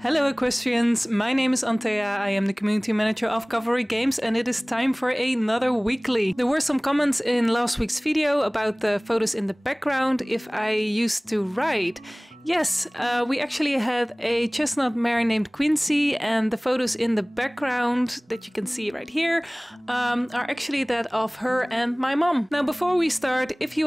Hello equestrians, my name is Antea, I am the community manager of Kavalri Games and it is time for another weekly. There were some comments in last week's video about the photos in the background if I used to ride. Yes, uh, we actually had a chestnut mare named Quincy, and the photos in the background that you can see right here um, are actually that of her and my mom. Now, before we start, if you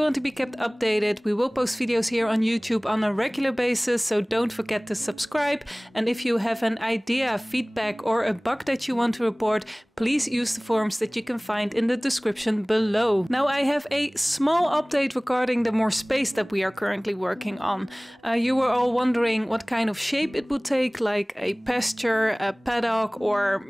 want to be kept updated, we will post videos here on YouTube on a regular basis, so don't forget to subscribe. And if you have an idea, feedback, or a bug that you want to report, please use the forms that you can find in the description below. Now, I have a small update regarding the more space that we are currently working on. Uh, you were all wondering what kind of shape it would take, like a pasture, a paddock or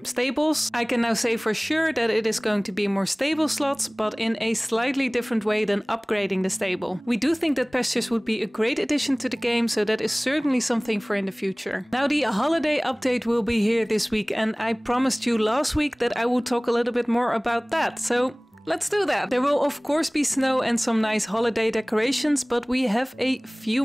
stables. I can now say for sure that it is going to be more stable slots, but in a slightly different way than upgrading the stable. We do think that pastures would be a great addition to the game, so that is certainly something for in the future. Now the holiday update will be here this week and I promised you last week that I would talk a little bit more about that. So Let's do that! There will of course be snow and some nice holiday decorations, but we have a few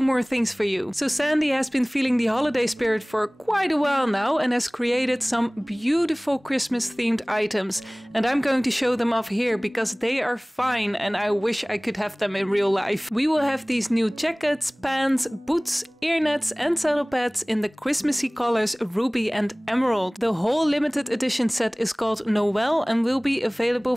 more things for you. So Sandy has been feeling the holiday spirit for quite a while now and has created some beautiful Christmas themed items. And I'm going to show them off here because they are fine and I wish I could have them in real life. We will have these new jackets, pants, boots, ear nets and saddle pads in the Christmassy colors Ruby and Emerald. The whole limited edition set is called Noel and will be available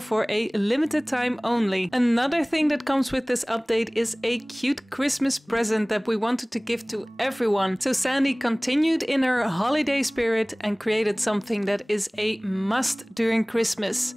for a limited time only. Another thing that comes with this update is a cute Christmas present that we wanted to give to everyone. So Sandy continued in her holiday spirit and created something that is a must during Christmas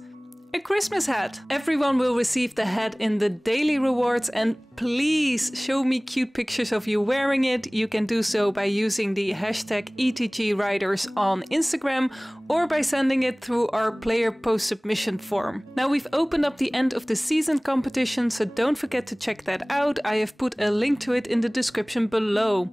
a Christmas hat. Everyone will receive the hat in the daily rewards and please show me cute pictures of you wearing it. You can do so by using the hashtag ETGRiders on Instagram or by sending it through our player post submission form. Now we've opened up the end of the season competition so don't forget to check that out. I have put a link to it in the description below.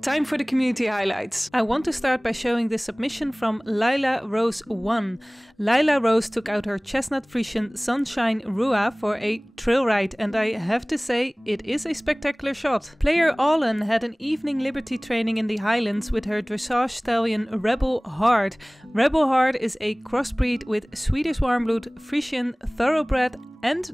Time for the community highlights. I want to start by showing the submission from Lila Rose 1. Lila Rose took out her Chestnut Friesian Sunshine Rua for a trail ride and I have to say it is a spectacular shot. Player Allen had an evening liberty training in the Highlands with her dressage stallion Rebel Heart. Rebel Heart is a crossbreed with Swedish Warmblood, Friesian, Thoroughbred and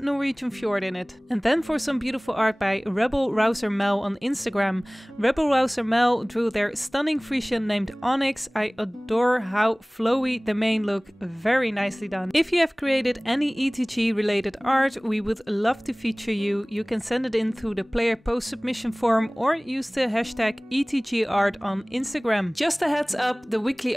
Norwegian Fjord in it. And then for some beautiful art by Rebel Rouser Mel on Instagram. Rebel Rouser Mel drew their stunning Friesian named Onyx. I adore how flowy the mane look, very nicely done. If you have created any ETG related art, we would love to feature you. You can send it in through the player post submission form or use the hashtag ETGart on Instagram. Just a heads up, the weekly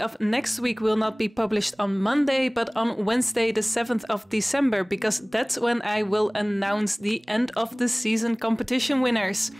of next week will not be published on Monday, but on Wednesday the 7th of December, because that's when I will announce the end of the season competition winners.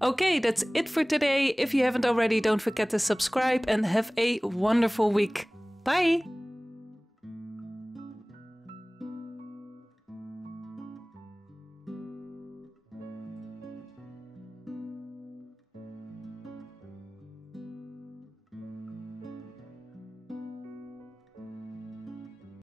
Okay, that's it for today. If you haven't already, don't forget to subscribe and have a wonderful week. Bye!